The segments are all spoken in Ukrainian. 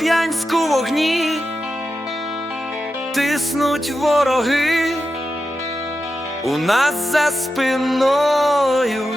Слов'янську вогні, тиснуть вороги, у нас за спиною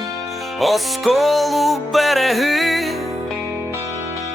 осколу береги,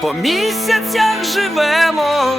по місяцях живемо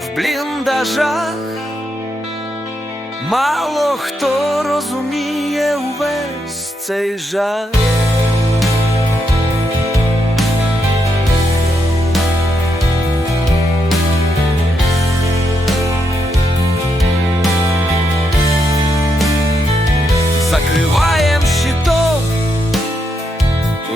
в бліндажах, мало хто розуміє увесь цей жах.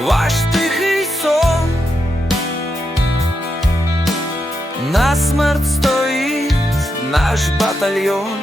Ваш тихий сон. На смерть стоїть наш батальйон.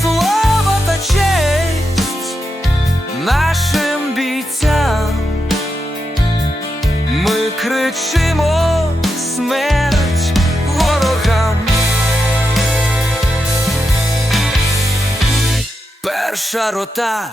Слава та честь нашим бійцям. Ми кричимо смерть ворогам. Перша рота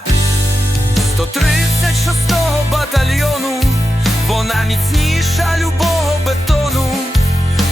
136-го батальйону, вона міцніша любого бетону.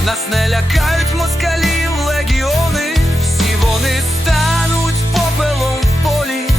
Нас не лякають москалів легіони, всі вони стануть попелом в полі,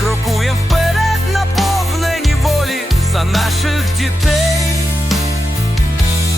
крокуєм вперед наповнені волі за наших дітей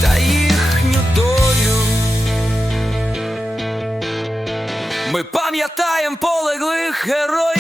та їхню долю. Ми пам'ятаєм полеглих героїв.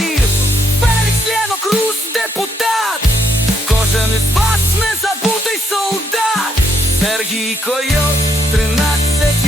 Койот, 13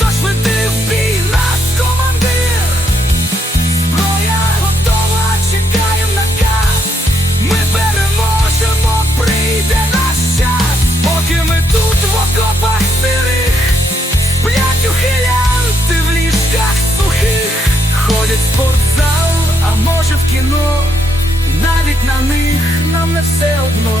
Навіть на них нам не все одно.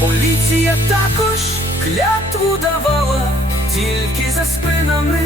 Поліція також клятву давала, тільки за спинами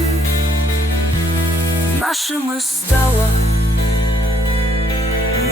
нашими стала.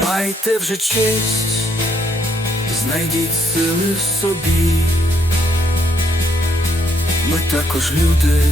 Майте вже честь, знайдіть сили в собі. Ми також люди,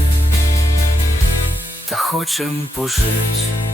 та хочем пожить.